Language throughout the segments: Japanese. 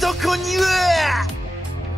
男には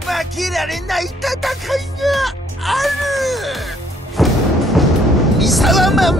負けられない戦いがある。三沢マン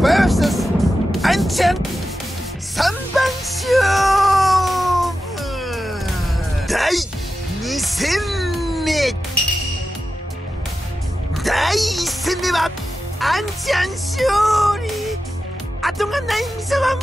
VS アンちゃん3番勝負第2戦目。第1戦目はアンちゃん勝利後がない三沢マン。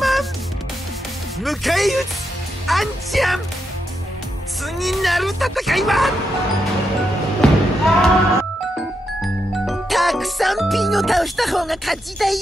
迎え撃つアンちゃん次なる戦いは。たくさんピンを倒した方が勝ちだよ。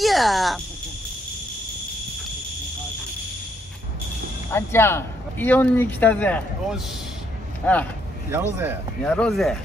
あんちゃんイオンに来たぜ。よし。あやろうぜ。やろうぜ。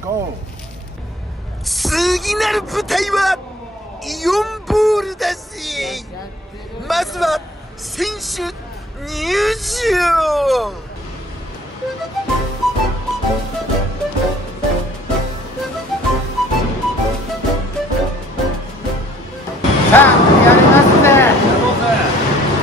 ゴ次なる舞台はイオンボールだぜ。まずは選手入場さあやりますね。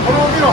これを見ろ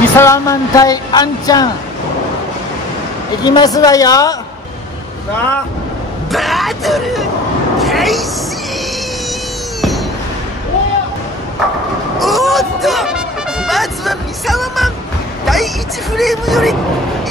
三沢マン対あんちゃん。いきますわよ。さあバトル開始。おっとまずは三沢マン。第1フレームより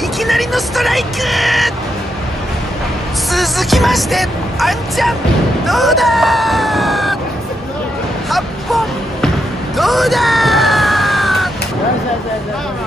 いきなりのストライク続きましてあんちゃんどうだ ?8 本どうだ?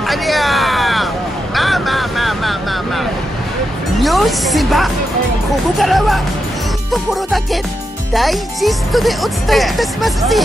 ありゃーまあまあまあまあまあまあよしばここからはいいところだけダイジェストでお伝えいたしますぜ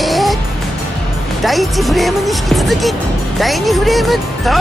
第1フレームに引き続き第2フレームどうだ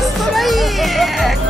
ストライク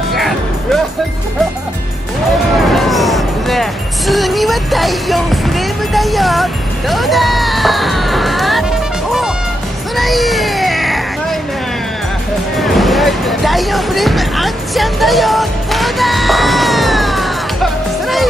次は第4フレームだよどうだおストライク第4フレームあんちゃんだよどうだストライ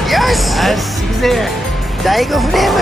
クよし！よし行くぜ第5フレー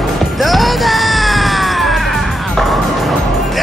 ムどうだ?あ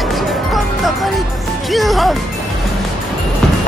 ー1本残り9本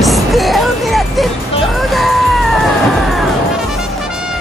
ステアを狙ってどうだ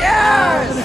よし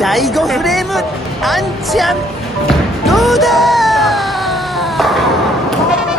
第5フレームあんちゃんどうだ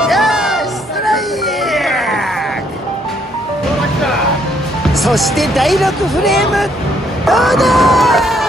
よしスライそして第6フレームどうだ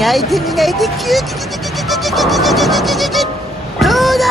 磨いて磨いてキューキュキュキュキュキュキュキュキュキュキュキュキュどうだ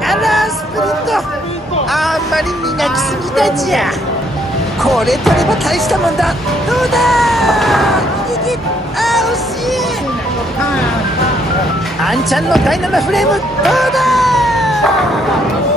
あらスプリットあんまり磨きすぎたじゃこれ取れば大したもんだ。どうだあ惜しいあんちゃんの第7フレーム。どうだ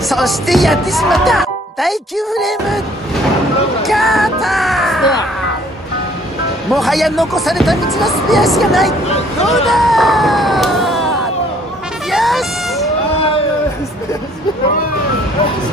そしてやってしまった。第9フレーム。ガーター。もはや残された道のスペアしかない。どうだ。よし。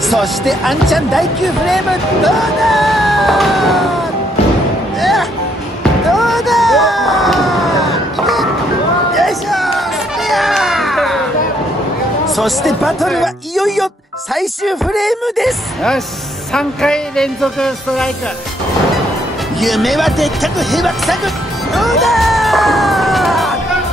そしてあんちゃん第9フレーム。どうだ。そしてバトルはいよいよ最終フレームです。よし3回連続ストライク。夢はでっかく平和くさく。どうだ?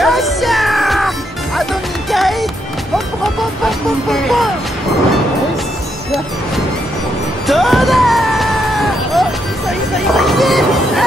よっしゃー!あと2回。ポンポンポンポンポンポン。ポンどうだ?おいそいそいそいけ!あ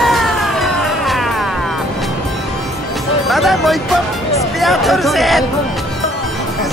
ー!まだもう一本スペア取るぜ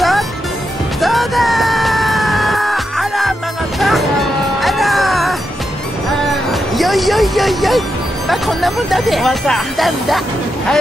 さあどうだあら曲がったあらよいよいよいよいまあこんなもんだべ終わった。なんだはい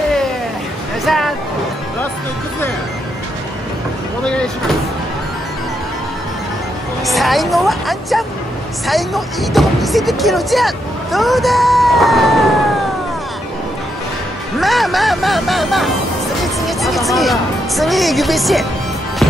よっしゃラストいくぜお願いします。最後はあんちゃん。最後いいとこ見せてけろじゃどうだ?まあまあまあまあまあ。次次次次。次行くべし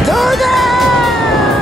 どうだ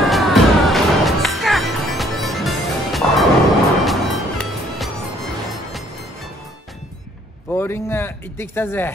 ボーリング行ってきたぜ。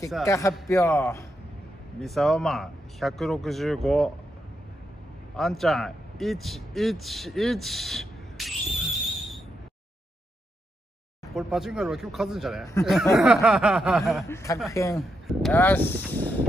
結果発表。ミサワマン165あんちゃん111これパチンコやれば今日勝つんじゃね？確変。よし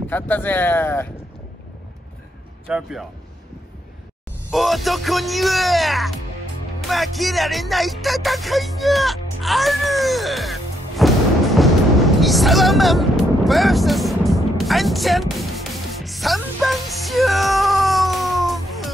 勝ったぜ。チャンピオン。男には負けられない戦いがある。三沢マン VS あんちゃん3番勝負。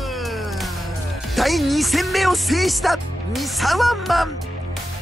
第2戦目を制した三沢マン。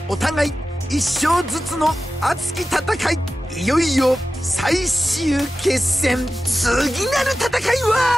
お互い1勝ずつの熱き戦い。いよいよ最終決戦。次なる戦いは？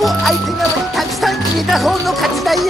を相手側にたくさん入れた方の勝ちだよ。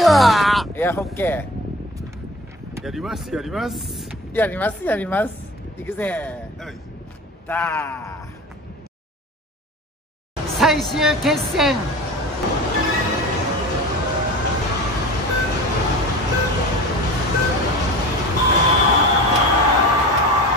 エアホッケやりますやります。ーやりますやります。行くぜ。はい。だ最終決戦。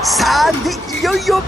さあでいよいよ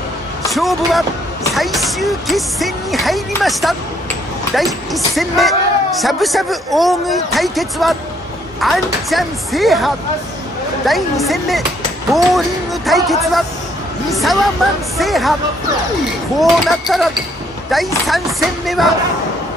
勝負は最終決戦に入りました第1戦目しゃぶしゃぶ大食い対決はあんちゃん制覇。第2戦目ボーリング対決は三沢マン制覇。こうなったら第3戦目は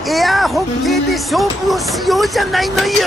エアーホッケーで勝負をしようじゃないのよ。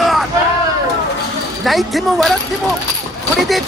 泣いても笑ってもこれで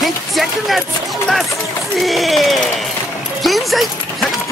決着がつきますぜ。現在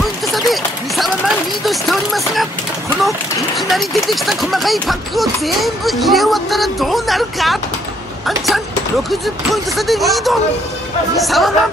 ポイント差で三沢マンリードしておりますがこのいきなり出てきた細かいパックを全部入れ終わったらどうなるか？あんちゃん60ポイント差でリード。三沢マン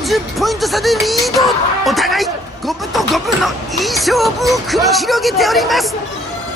40ポイント差でリード。お互い五分と五分のいい勝負を繰り広げております。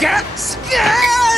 がしか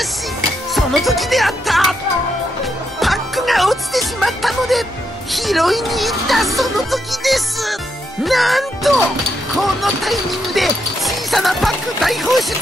しその時であった。パックが落ちてしまったので拾いに行ったその時です。なんとこのタイミングで小さなパック大放出。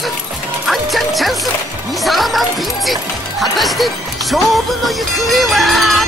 あんちゃんチャンス。三沢マンピンチ果たして勝負の行方は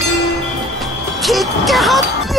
結果発表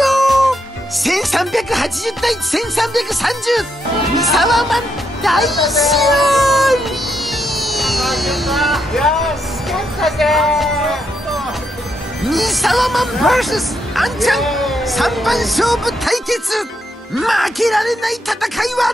1380対1330三沢マン大勝利三沢マン VS あんちゃん3番勝負対決負けられない戦いは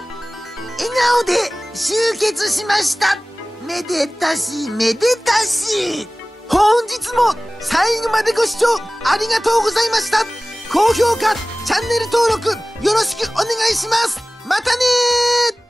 笑顔で終結しました。めでたしめでたし。本日も最後までご視聴ありがとうございました。高評価チャンネル登録よろしくお願いします。またね